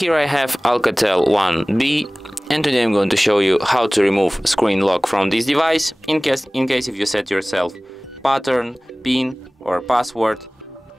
Here I have Alcatel One B and today I'm going to show you how to remove screen lock from this device in case, in case if you set yourself pattern, pin or password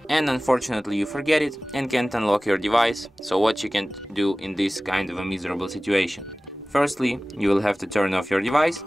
and unfortunately you forget it and can't unlock your device so what you can do in this kind of a miserable situation. Firstly you will have to turn off your device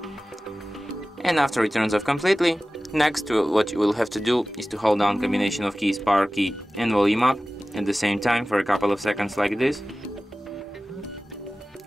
and after it turns off completely next what you will have to do is to hold down combination of keys power key and volume up at the same time for a couple of seconds like this.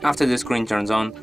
After the screen turns on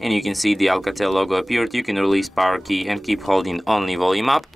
and you can see the Alcatel logo appeared, you can release power key and keep holding only volume up.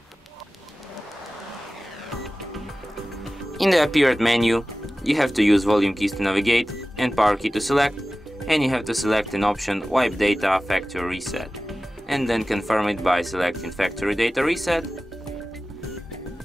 In the appeared menu, you have to use volume keys to navigate and power key to select and you have to select an option wipe data factory reset and then confirm it by selecting factory data reset.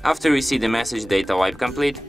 After you see the message data wipe complete,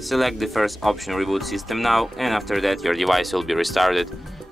Select the first option reboot system now and after that your device will be restarted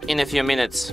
in a few minutes.